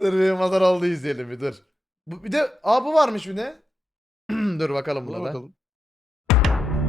dur bir madar oldu izleyelim bir dur. Bu, bir de aa bu varmış bir de. dur bakalım buna da. bakalım.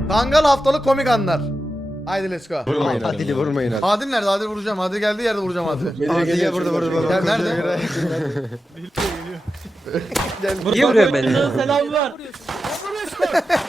Kangal haftalık komik anlar. Haydi let's go. Vurmayın Adil'i vurmayın hadi. Adil nerede? Adil vuracağım. Adil geldiği yerde vuracağım Adil. Adil'e burada burada burada. Gel, nerede? Niye vuruyor beni? Selamlar.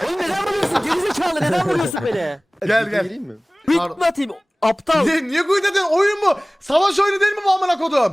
Oğlum neden vuruyorsun? Gerizekalı neden vuruyorsun beni? Gel gel. Gireyim mi? Pardon. Mi atayım? Aptal. Ne, niye kuyu dedin? Oyun mu? Savaş oyunu değil mi bu amına kodum?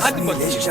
Hadi bakayım.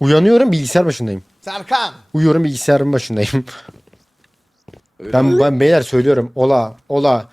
Uyanıyorum bilgisayar başındayım. Serkan. Uyuyorum bilgisayarın başındayım. ben ben beyler söylüyorum. Ola ola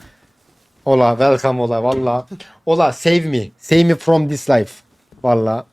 ola welcome ola valla. Ola save me. Save me from this life. Valla.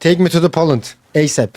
Take me to the Poland. ASAP.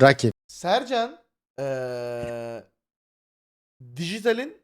Rakip. Sercan eee dijitalin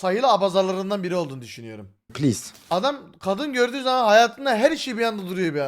sayılı abazalarından biri olduğunu düşünüyorum. Please. Adam kadın gördüğü zaman hayatında her şey bir anda duruyor bir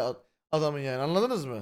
adamın yani anladınız mı?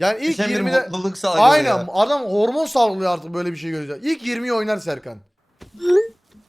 Yani ilk Sen bir 20'de mutluluk sağlıyor Aynen ya. adam hormon salgılıyor artık böyle bir şey görünce. İlk 20'yi oynar Serkan.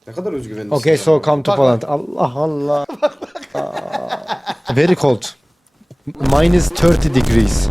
Ne kadar özgüvenlisin. Okay so come to Bak, Poland. Allah Allah. Very cold. Minus 30 degrees.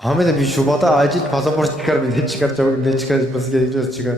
Ahmet abi Şubat'a acil pasaport çıkar bir ne çıkar çabuk ne çıkartması gerekiyorsa çıkar.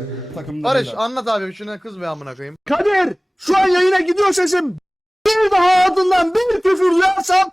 Barış anlat abi şuna kız be amına koyayım. Kadir şu an yayına gidiyor sesim. Bir daha ardından bir küfür yersem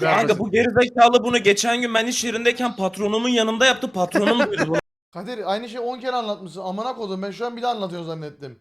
Kanka bu gerizekalı bunu geçen gün ben iş yerindeyken patronumun yanında yaptı. Patronum duydu bunu. Kadir aynı şeyi 10 kere anlatmışsın. Amına kodum ben şu an bir daha anlatıyorsun zannettim.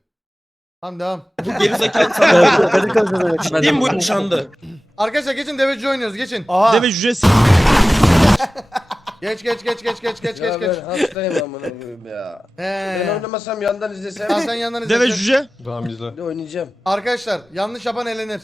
Tamam devam. Bu gerizekalı sana Ciddiyim bu yaşandı. Arkadaşlar geçin deveci oynuyoruz geçin. Aha. deve cücesi. Geç geç geç geç geç geç Ya geç geç. ben hastayım amına koyayım ya. Ben He. oynamasam yandan izlesem Tamam sen yandan Deve izle. cüce. Tamam izle. de oynayacağım. Arkadaşlar yanlış yapan elenir.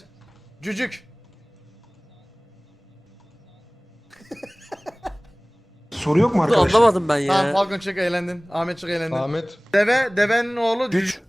Cücük. Dur, Anlamadım ben Tamam ya. Falcon çık eğlendin. Ahmet çık eğlendin. Ahmet. Deve, devenin oğlu cücük.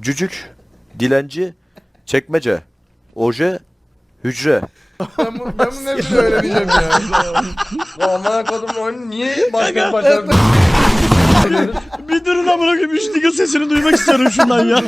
Cücük, dilenci, çekmece, oje, hücre. Ben, bu, ben bunun hepsini öğreneceğim ya. Ya amına kodumun oyunu niye başka başarılı? Bir durun amına koyayım. Üç sesini duymak istiyorum şundan ya.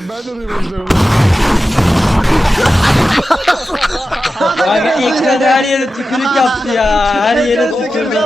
Kanka ekranda her yere tükürük yaptı ya. Her yere tükürdü.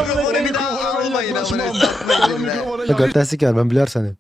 Götten siker ben biliyor seni.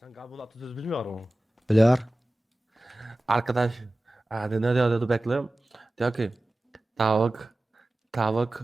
Sen kabul atasöz bilmiyor musun? Biliyor. Arkadaş, hadi ne diyor dedi. Diyor ki, tavuk, tavuk,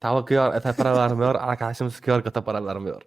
tavuk yiyor, ete para vermiyor, arkadaşım sıkıyor, göte para vermiyor.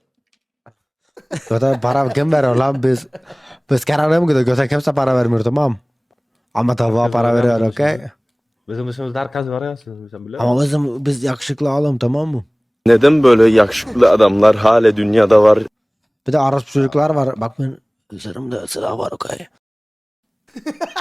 Göte para kim veriyor lan biz? Biz kararına mı gidiyor? Göte kimse para vermiyor tamam. Ama tavuğa para veriyor okey. Bizim işimizde herkes veriyor, siz biliyor Ama bizim biz yakışıklı oğlum tamam mı? Neden böyle yakışıklı adamlar hala dünyada var? Bir de Arap çocuklar var. Bak ben üzerimde silah var okey.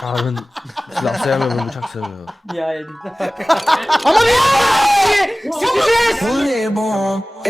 Abi ben silah sevmiyorum, ben bıçak seviyorum.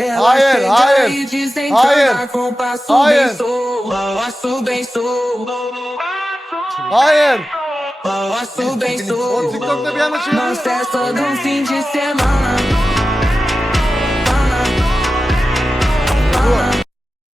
Ya Hayır, hayır. Hayır. Hayır. Hayır. O TikTok'ta bir anda şey yapıyor.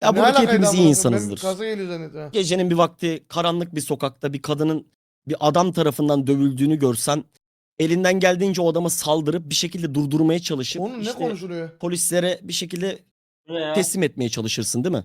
Ya Ne alakaydı hepimiz amına iyi koyayım? insanızdır. Benim Kaza geliyor zannettim. ha. Gecenin bir vakti karanlık bir sokakta bir kadının bir adam tarafından dövüldüğünü görsen elinden geldiğince o adama saldırıp bir şekilde durdurmaya çalışıp Onun ne işte konuşuluyor? polislere bir şekilde ne ya? teslim etmeye çalışırsın değil mi?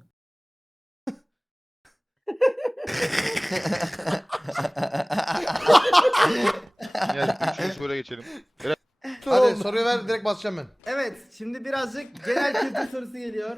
Hadi soruyu ver direkt basacağım ben. Evet, şimdi birazcık genel kültür sorusu geliyor.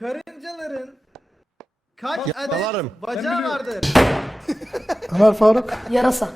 Karıncaların kaç adet bacağı vardır? Ömer Faruk Yarasa.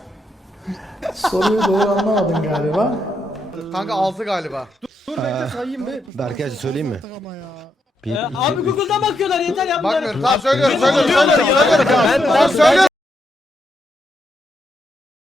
soruyu doğru anlamadın galiba. Kanka 6 galiba. Dur bekle sayayım be. Berke söyleyeyim mi? Bir, Ya, iki, Abi üç. Google'dan bakıyorlar yeter ya bunlar. Bakmıyorum. Tamam söylüyorum söylüyorum söylüyorum. Ya, söylüyorum. ben- Tamam ben- söylüyorum.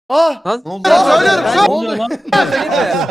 Ah! Lan. Söylüyorum. Ne Söz. oluyor lan?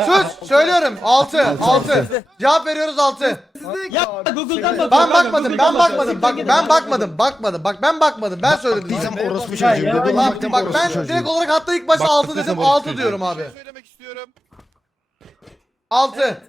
Söz. Söylüyorum. 6. 6. Cevap veriyoruz 6. Ya Google'dan bakıyor. Ben bakmadım. Ben bakmadım. Bak ben bakmadım. Bakmadım. Bak ben bakmadım. Ben söyledim. Zaten. orospu çocuğu. Ya, Google ya, baktım Bak ben direkt olarak hatta ilk başta 6 Baktıysan dedim. orospu 6 çocuğu. diyorum abi. 6.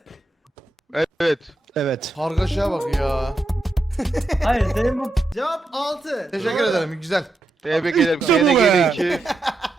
Evet. Kargaşaya bak ya. Hayır senin bu... Cevap 6. Teşekkür ederim. Güzel. Tebrik ederim. Bu be. ki.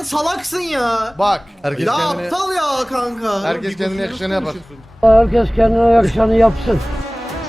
Sen salaksın ya. Bak. Herkes ya kendine aptal ya kanka. herkes kendine yakışanı yapar. Herkes kendine yakışanı yapsın.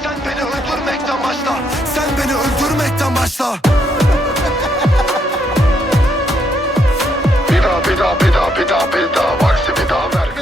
Sen beni öldürmekten başla. Sen beni öldürmekten başla. Bir daha bir daha bir daha bir daha bir daha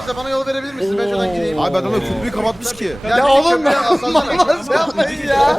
Arkadaşlar bana yol verebilir misin? Ben şuradan gireyim. Abi adam da köprüyü kapatmış ki. Ya, oğlum ya. Vallahi şey yapmayın ya.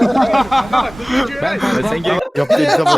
Yaptı işte bu.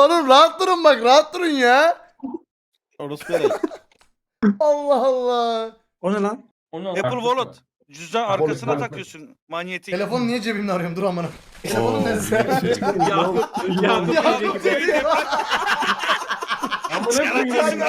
Oğlum rahat durun bak rahat durun ya. Orospu nereye? Allah Allah. O ne lan? Apple Wallet. Cüzdan arkasına takıyorsun. Manyetik. Telefonu niye cebimde arıyorum dur amına. Telefonun neresi? Ya Ayaklarını.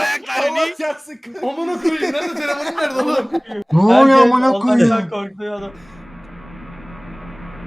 Amına koyayım nerede telefonum nerede oğlum? Ne oluyor amına koyayım?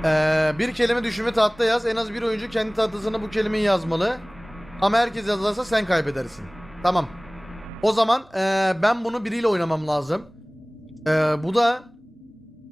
Ee, bir kelime düşünme tahtta yaz. En az bir oyuncu kendi tahtasına bu kelimeyi yazmalı. Ama herkes yazarsa sen kaybedersin. Tamam. O zaman ee, ben bunu biriyle oynamam lazım. Ee, bu da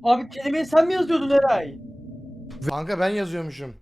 Abi kelimeyi sen mi yazıyordun Eray? kanka ben yazıyormuşum.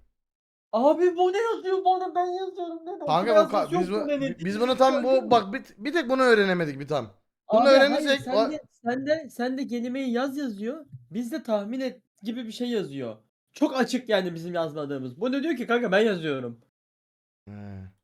Abi bu ne yazıyor bana ben yazıyorum dedi. Kanka bu, ka- biz, bu, biz bunu tam bu bak bir, bir tek bunu öğrenemedik bir tam. Bunu Abi öğrenirsek hayır, sen, de, sen de sen de kelimeyi yaz yazıyor. Biz de tahmin et gibi bir şey yazıyor. Çok açık yani bizim yazmadığımız. Bu ne diyor ki kanka ben yazıyorum.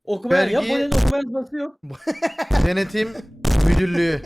Okuma Vergi- ya Bone'nin okuma yazması yok. denetim müdürlüğü.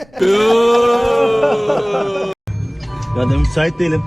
Ya da müsait değilim.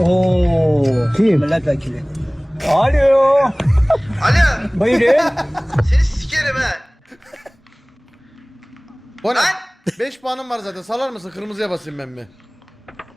Oo. Kim? Milletvekili. Alo. Alo. Buyurun. Seni sikerim ha. Bu ne? 5 puanım var zaten. Salar mısın? Kırmızıya basayım ben bir.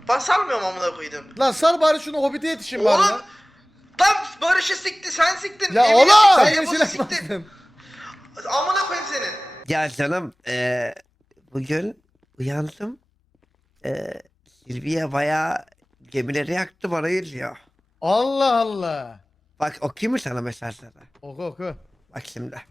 Basamıyorum amına koydum. Lan sal bari şunu Hobbit'e yetişin bari. Oğlum. lan. Lan Barış'ı sikti sen siktin. Ya Emin'i oğlum! siktin, Sen silah siktin. bastın. Amına koyayım senin. Ya canım eee bugün uyandım. Eee Silvia bayağı gemileri yaktı bana yazıyor. Allah Allah. Bak okuyayım mı sana mesajları? Oku oku. Bak şimdi.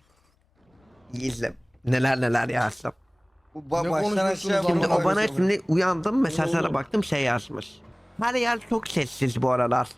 İyi izle. Neler neler yazdım. Ne konuşuyorsunuz Şimdi amına o bana şimdi uyandım mesajlara baktım şey yazmış. Her yer çok sessiz bu aralar.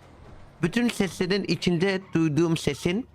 Bütün seslerin içinde duyduğum sesin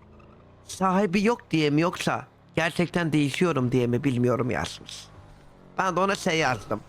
sahibi yok diye mi yoksa gerçekten değişiyorum diye mi bilmiyorum yazmış. Ben de ona şey yazdım.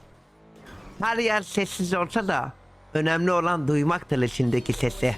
Her yer sessiz olsa da önemli olan duymaktır içindeki sesi.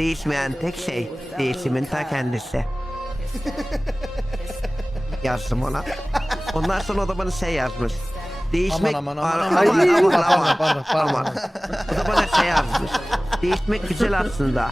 Değişmeyen tek şey değişimin ta kendisi. yazdım ona. Ondan sonra o da bana şey yazmış. Değişmek... Aman aman aman. aman, aman, aman, aman. pardon. Aman. O da bana şey yazmış. Değişmek güzel aslında.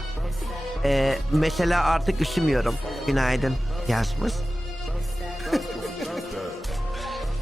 Ee, mesela artık üşümüyorum. Günaydın yazmış.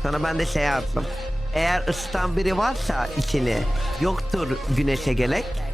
Sonra ben de şey yazdım. Eğer ısıtan biri varsa içini yoktur güneşe gelek.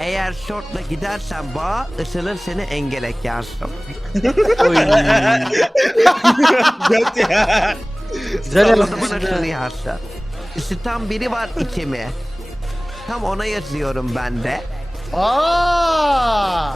Eğer şortla gidersen bağa ısınır seni engelek yazdım. Güzel Sonra da bana şunu yazdı. Isıtan biri var içimi. Tam ona yazıyorum ben de. Aa!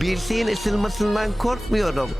Bir şeyin ısınmasından korkmuyorum.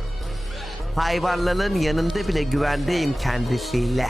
Hayvanların yanında bile güvendeyim kendisiyle.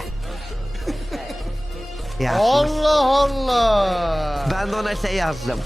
Yazmış. Allah Allah. Ben de ona şey yazdım.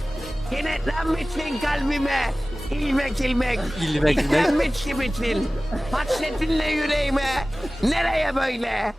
Kenetlenmişsin kalbime. İlmek ilmek. İlmek ilmek. gibisin. Hasretinle yüreğime. Nereye böyle?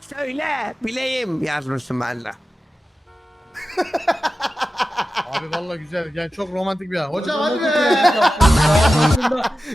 Söyle bileyim yazmışsın ben de. Abi vallahi güzel. Yani çok romantik bir an. Hocam hadi be.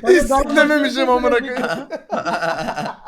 Hiç siklememişim amına koyayım.